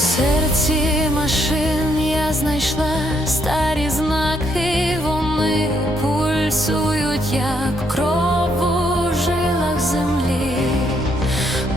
серці машин я знайшла старі знаки, вони пульсують, як кров у жилах землі,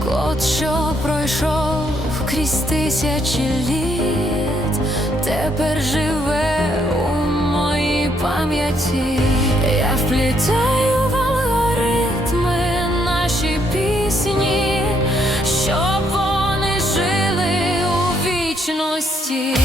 кот, що пройшов крізь тисячі літ, тепер живе у моїй пам'яті, я вплітаю. світі.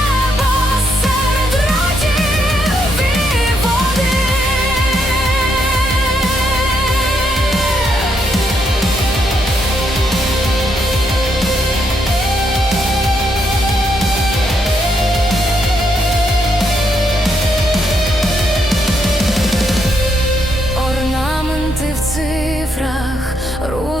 ruh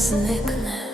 зникне.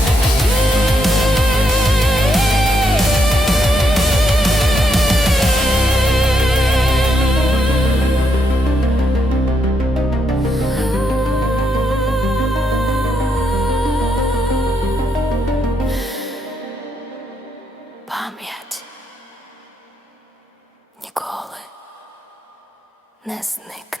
Колесник.